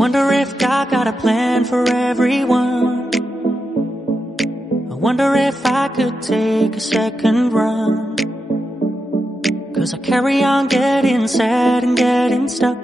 Wonder if God got a plan for everyone. I wonder if I could take a second run. Cause I carry on getting sad and getting stuck.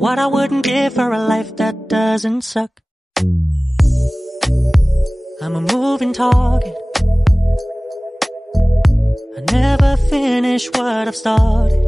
What I wouldn't give for a life that doesn't suck. I'm a moving target. I never finish what I've started.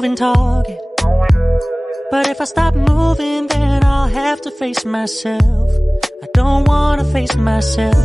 Moving target. But if I stop moving, then I'll have to face myself. I don't wanna face myself.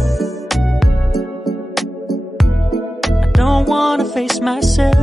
I don't wanna face myself.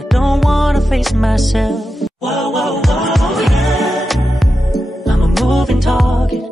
I don't wanna face myself. Whoa, whoa, whoa. I'm a moving target.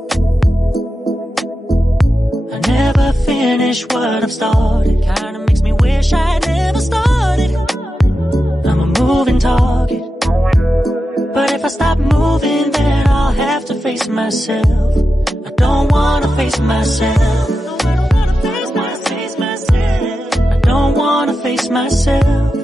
I never finish what I've started. Kinda makes me wish I never stop moving, then I'll have to face myself. I don't wanna face myself. I don't wanna face myself. I don't wanna face myself.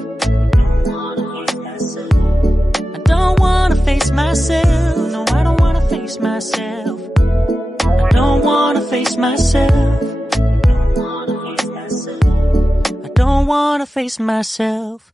I don't wanna face myself. No, I don't wanna face myself. I don't wanna face myself. I don't wanna face myself.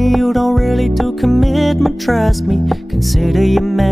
Me you don't really do commitment, trust me. Consider your man.